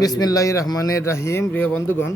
বিসমিল্লাহ রহমানের রাহিম, প্রিয় বন্ধুগণ।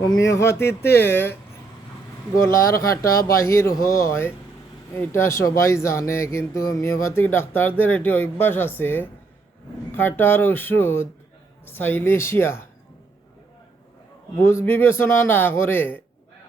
হোমিওপ্যাথিতে গলার খাটা বাহির হয়, এটা সবাই জানে, কিন্তু হোমিওপ্যাথিক ডাক্তারদের এটি অভ্যাস আছে। খাটার ওষুধ সাইলেশিয়া। বুঝ বিবেচনা না করে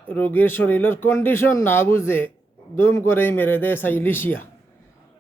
রোগীর শরীরের কন্ডিশন না বুঝে দুম করেই মেরে দেয় সাইলিশিয়া।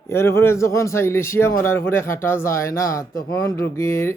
এরপরে যখন সাইলিশিয়া মারার পরে খাটা যায় না, তখন রুগীর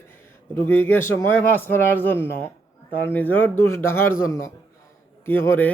রুগীকে সময় পাস করার জন্য তার নিজের দোষ ঢাকার জন্য কি করে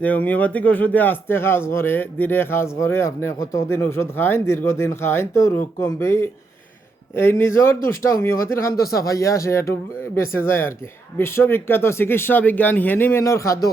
যে হোমিওপ্যাথিক ওষুধে আস্তে কাজ করে ধীরে কাজ করে আপনি কতদিন ওষুধ খাইন দীর্ঘদিন খাইন, তো রোগ কমবেই। এই নিজের দুষ্টা হোমিওপ্যাথির খাদ্য সাফাইয়া সে একটু বেঁচে যায় আর কি। বিশ্ববিখ্যাত চিকিৎসা বিজ্ঞান হেনিমেনের খাদ্য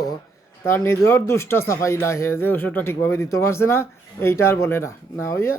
তার নিজের দুষ্টা সাফাইলা হে যে ওষুধটা ঠিকভাবে দিতে পারছে না, এইটা আর বলে না। না হইয়া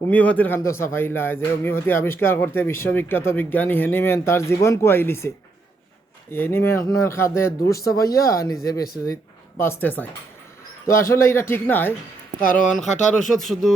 হোমিওপ্যাথির খাদ্য সাফাইলা যে হোমিওপ্যাথি আবিষ্কার করতে বিশ্ববিখ্যাত বিজ্ঞানী হেনিমেন তার জীবন কুয়াই লিছে হেনিমেনের খাদে দুষ সাফাইয়া নিজে যাই- বাঁচতে চায় তো আসলে এটা ঠিক নাই কারণ খাটার ওষুধ শুধু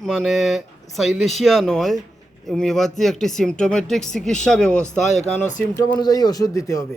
মানে সাইলেশিয়া নয় হোমিওপ্যাথি একটি সিমটোমেটিক চিকিৎসা ব্যবস্থা এখানে সিমটম অনুযায়ী ওষুধ দিতে হবে।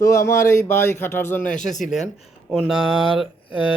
তো আমার এই বাই খাটার জন্য এসেছিলেন ওনার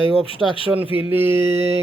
এই obstruction feeling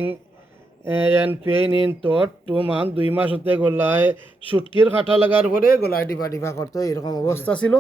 and pain in thought two month দুই মাস হতে গলায় সুটকির কাটা লাগার পরে গলায় ডিফা ডিফা করতো এরকম অবস্থা ছিল।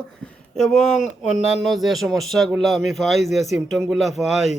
এবং অন্যান্য যে সমস্যাগুলো আমি পাই যে সিমটমগুলো পাই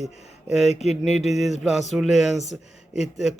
কিডনি ডিজিজ প্লাসুলেন্স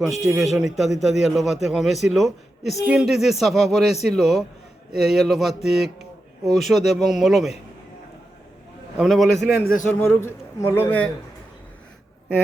কনস্টিপেশন ইত্যাদি ইত্যাদি এলোপাথি কমেছিল। স্কিন ডিজিজ সাফা পড়েছিল এই এলোপাথিক ঔষধ এবং মলমে। আপনি বলেছিলেন যে চর্মরোগ মলমে এ,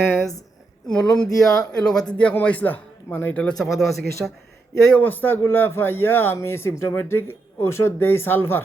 মলম দিয়া এলোপাথি দিয়া কমাইছিলা মানে এটা হলো চাপা দেওয়া চিকিৎসা। এই অবস্থাগুলা পাইয়া আমি সিমটোমেটিক ঔষধ দেই সালফার।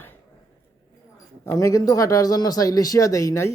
আমি কিন্তু খাটার জন্য সাইলেশিয়া দেই নাই।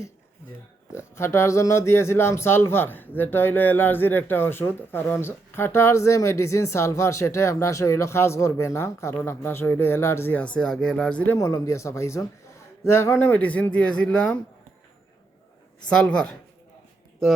খাটার জন্য দিয়েছিলাম সালফার যেটা হইল অ্যালার্জির একটা ওষুধ কারণ খাটার যে মেডিসিন সালফার সেটাই আপনার শরীরে কাজ করবে না। কারণ আপনার শরীরে অ্যালার্জি আছে আগে অ্যালার্জিরে মলম দিয়ে সাফাইছেন যার কারণে মেডিসিন দিয়েছিলাম সালফার। তো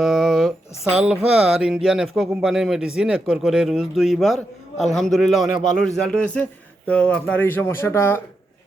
সালফার ইন্ডিয়ান এফকো কোম্পানির মেডিসিন এক করে রোজ দুইবার। আলহামদুলিল্লাহ অনেক ভালো রেজাল্ট হয়েছে। তো আপনার এই সমস্যাটা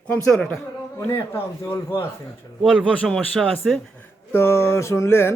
কমছে অনেকটা একটা? অল্প আছে অল্প সমস্যা আছে। তো শুনলেন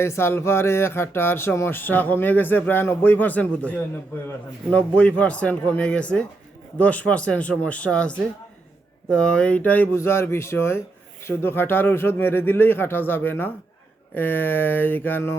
এই সালফারে খাটার সমস্যা কমে গেছে প্রায় নব্বই পার্সেন্ট বোধ হয় নব্বই পার্সেন্ট কমে গেছে। দশ পার্সেন্ট সমস্যা আছে। তো এইটাই বোঝার বিষয়। শুধু খাটার ঔষধ মেরে দিলেই খাটা যাবে না। এখানে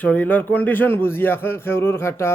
শরীরের কন্ডিশন বুঝিয়া খেউরুর খাটা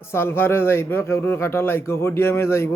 সালফারে যাইব খেউরুর খাটা লাইকোপোডিয়ামে যাইব।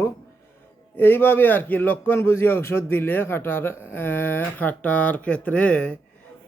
এইভাবে আর কি লক্ষণ বুঝিয়ে ঔষধ দিলে খাটার খাটার ক্ষেত্রে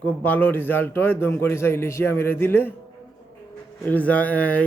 খুব ভালো রেজাল্ট হয়। দম করি ইলিশিয়া মেরে দিলে।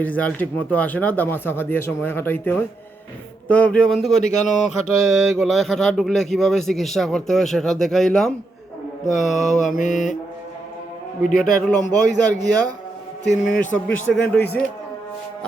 রেজাল্ট ঠিক মতো আসে না, দামা সাফা দিয়ে সময় খাটাইতে হয়। তো প্রিয় বন্ধু কেন খাটায় গলায় খাটা ঢুকলে কীভাবে চিকিৎসা করতে হয় সেটা দেখাইলাম। তো আমি ভিডিওটা একটু লম্বা হয়ে যার গিয়া তিন মিনিট চব্বিশ সেকেন্ড হয়েছে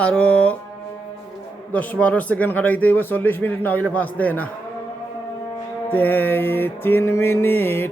আরও দশ বারো সেকেন্ড খাটাইতে হইব, চল্লিশ মিনিট না হইলে পাঁচ দেয় না। তিন মিনিট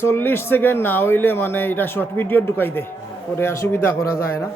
চল্লিশ সেকেন্ড না হইলে মানে এটা শর্ট ভিডিও ঢুকাই দেয়, পরে আর সুবিধা করা যায় না।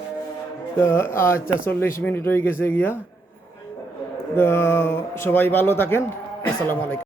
তো আচ্ছা চল্লিশ মিনিট হয়ে গেছে গিয়া। তো সবাই ভালো থাকেন। আসসালামু আলাইকুম।